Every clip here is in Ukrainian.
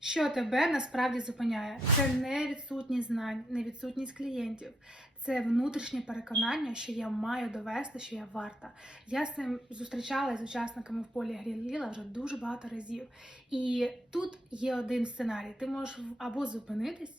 Що тебе насправді зупиняє? Це не відсутність знань, не відсутність клієнтів. Це внутрішнє переконання, що я маю довести, що я варта. Я з цим зустрічалася з учасниками в полі грі Ліла вже дуже багато разів. І тут є один сценарій: ти можеш або зупинитись,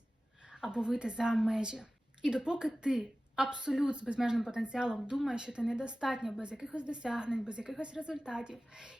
або вийти за межі. І допоки ти абсолют з безмежним потенціалом думаєш, що ти недостатньо без якихось досягнень, без якихось результатів,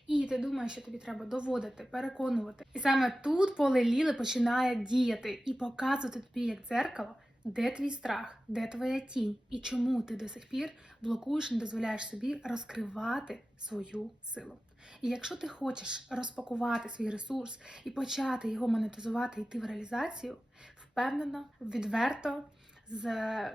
і ти думаєш, що тобі треба доводити, переконувати. І саме тут поле ліли починає діяти і показувати тобі як дзеркало, де твій страх, де твоя тінь, і чому ти до сих пір блокуєш, не дозволяєш собі розкривати свою силу. І якщо ти хочеш розпакувати свій ресурс і почати його монетизувати, йти в реалізацію, впевнено, відверто, з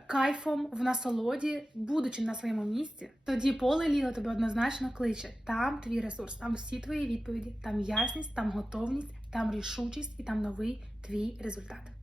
кайфом, в насолоді, будучи на своєму місці, тоді поле ліло тебе однозначно кличе. Там твій ресурс, там всі твої відповіді, там ясність, там готовність, там рішучість і там новий твій результат.